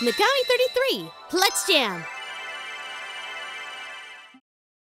Megami 33. Let's jam.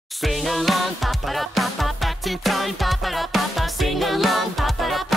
Sing along, pa pa da pa pa, back to time, pa pa da pa pa. Sing along, pa pa pa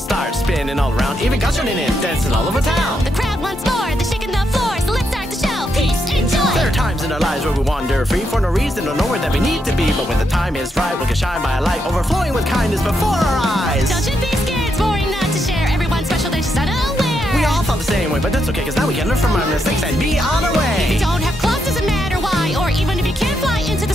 Start spinning all around, even guys turning in, dancing all over town. The crowd wants more, they're shaking the floor, so let's start the show. Peace, enjoy. There are times in our lives where we wander free for no reason or nowhere that we need to be. But when the time is right, we can shine by a light overflowing with kindness before our eyes. Don't you be scared, it's boring not to share. Everyone's special, they're just unaware. We all thought the same way, but that's okay, cause now we can learn from our mistakes and be on our way. If you Don't have clothes, doesn't matter why, or even if you can't fly into the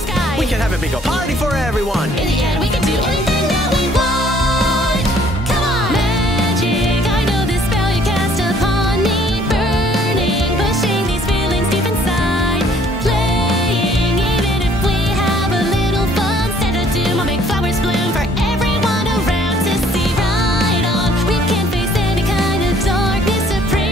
sky. We can have a big old party for everyone. In the end, we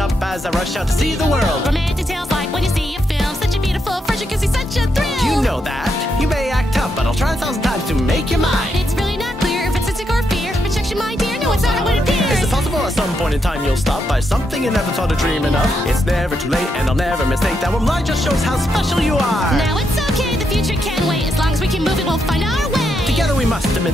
up as I rush out to see the world. Romantic tales like when you see a film, such a beautiful friendship gives you such a thrill. You know that. You may act tough, but I'll try a thousand times to make you mine. It's really not clear if it's a sick or fear. Rejection, my dear, no, it's not how it appears. Is it possible at some point in time you'll stop by something you never thought of dreaming of? It's never too late, and I'll never mistake that one line just shows how special you are. Now it's okay, the future can wait. As long as we keep moving, we'll find our way. Together we must admit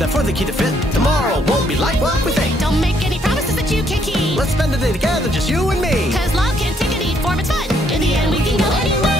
that for the key to fit, tomorrow won't be like what we think. Don't make any promises you. Let's spend the day together, just you and me. Cause love can't take a need form, it's fun. In the end, we can go anywhere.